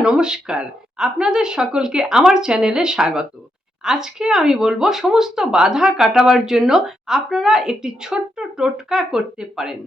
নমস্কার। আপনাদের সকলকে আমার চ্যানেলে স্বাগত। আজকে আমি বলব সমস্ত বাধা কাটাবার জন্য আপনারা একটি ছোট্ট টোটকা করতে পারেন।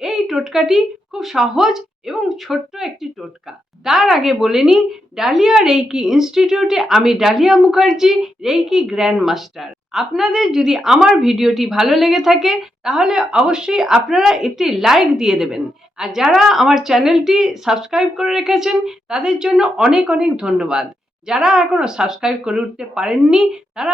এই টোটকাটি খুব সহজ এবং ছোট্ট একটি টোটকা। তার আগে বলে নিই, ডালিয়া রেইকি ইনস্টিটিউটে আমি Dalia Mukherjee, reiki grand master আপনাদের যদি আমার ভিডিওটি ভালো লেগে থাকে, তাহলে অবশ্যই আপনারা একটি লাইক দিয়ে দেবেন। আর যারা আমার চ্যানেলটি সাবস্ক্রাইব করে রেখেছেন, তাদের জন্য অনেক অনেক ধন্যবাদ। যারা এখনও সাবস্ক্রাইব করে উঠতে পারেননি, তারা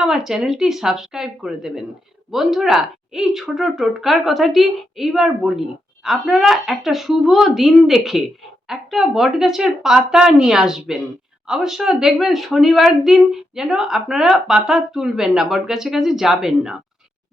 আমার চ্যানেলটি সাবস্ক্রাইব করে দেবেন। বন্ধুরা, এই ছোট টোটকার কথাটি এইবার বলি। আপনারা একটা শুভ দিন দেখে একটা বটগাছের পাতা নিয়ে আসবেন। অবশ্য দেখবেন শনিবার দিন যেন আপনারা পাতা তুলবেন না, বটগাছের কাছে যাবেন না।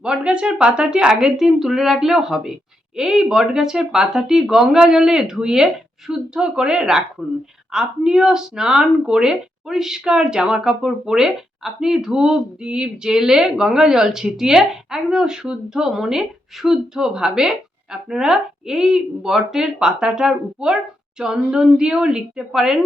বটগাছের পাতাটি আগের দিন তুলে রাখলেও হবে। এই বটগাছের পাতাটি গঙ্গা জলে ধুয়ে শুদ্ধ করে রাখুন। আপনিও স্নান করে পরিষ্কার জামা কাপড় পরে আপনি ধূপ দ্বীপ জেলে গঙ্গা জল ছিটিয়ে একদম শুদ্ধ মনে, শুদ্ধভাবে আপনারা এই বটের পাতাটার উপর চন্দন দিয়েও লিখতে পারেন,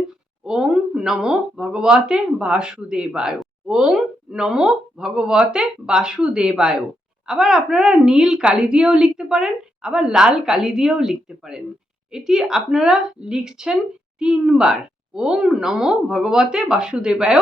ওং নমো ভগবতে বাসুদেবায়। ওং নমো ভগবতে বাসুদেবায়। আবার আপনারা নীল কালি দিয়েও লিখতে পারেন, আবার লাল কালি দিয়েও লিখতে পারেন। এটি আপনারা লিখছেন তিনবার, ওং নমো ভগবতে বাসুদেবায়।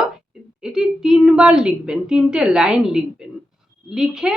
এটি তিনবার লিখবেন, তিনটে লাইন লিখবেন। লিখে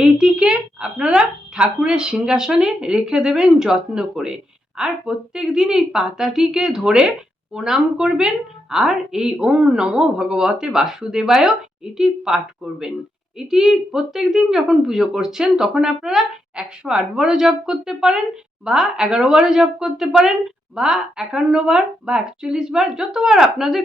এইটিকে আপনারা ঠাকুরের সিংহাসনে রেখে দেবেন যত্ন করে। আর প্রত্যেক দিন এই পাতাটিকে ধরে প্রণাম করবেন আর এই ওম নমো ভগবতে বাসুদেবায় এটি পাঠ করবেন। এটি প্রত্যেক দিন যখন পুজো করছেন তখন আপনারা একশো আট আটবারও জপ করতে পারেন বা এগারো বারও জপ করতে পারেন বা একান্ন বার বা একচল্লিশ বার যতবার আপনাদের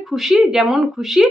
খুশি, যেমন খুশি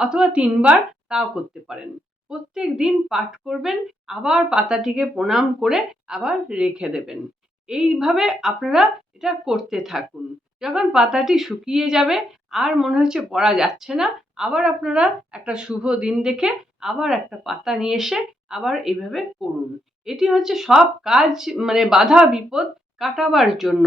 অথবা তিনবার তাও করতে পারেন। প্রত্যেক দিন পাঠ করবেন, আবার পাতাটিকে প্রণাম করে আবার রেখে দেবেন। এইভাবে আপনারা এটা করতে থাকুন। যখন পাতাটি শুকিয়ে যাবে, আর মনে হচ্ছে পড়া যাচ্ছে না, আবার আপনারা একটা শুভ দিন দেখে আবার একটা পাতা নিয়ে এসে আবার এইভাবে করুন। এটি হচ্ছে সব কাজ মানে বাধা বিপদ কাটাবার জন্য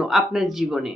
আপনার জীবনে।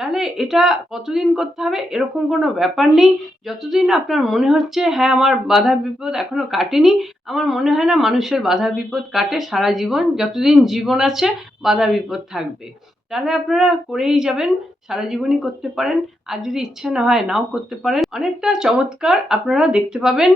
তাহলে এটা কতদিন করতে হবে? এরকম কোনো ব্যাপার নেই। যতদিন আপনার মনে হচ্ছে হ্যাঁ আমার বাধা বিপদ এখনও কাটেনি, আমার মনে হয় না মানুষের বাধা বিপদ কাটে সারা জীবন। যতদিন জীবন আছে, বাধা বিপদ থাকবে। তাহলে আপনারা করেই যাবেন, সারা জীবনই করতে পারেন। আর যদি ইচ্ছে না হয়, নাও করতে পারেন। অনেকটা চমৎকার আপনারা দেখতে পাবেন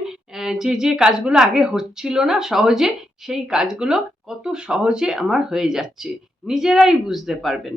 যে যে কাজগুলো আগে হচ্ছিল না সহজে, সেই কাজগুলো কত সহজে আমার হয়ে যাচ্ছে। নিজেরাই বুঝতে পারবেন।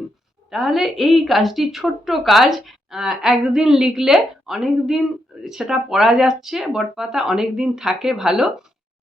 তাহলে এই কাজটি ছোট্ট কাজ একদিন লিখলে অনেক দিন সেটা পড়া যাচ্ছে, বটপাতা অনেক দিন থাকে ভালো।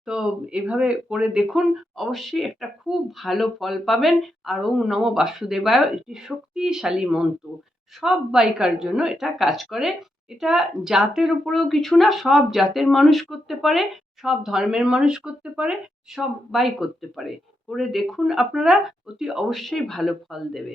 তো এভাবে করে দেখুন, অবশ্যই একটা খুব ভালো ফল পাবেন। আর ওং নম বাসুদেবায় একটি শক্তিশালী মন্ত্র। সব বাইকার জন্য এটা কাজ করে। এটা জাতের উপরেও কিছু না, সব জাতের মানুষ করতে পারে, সব ধর্মের মানুষ করতে পারে, সবাই করতে পারে। করে দেখুন আপনারা, অতি অবশ্যই ভালো ফল দেবে।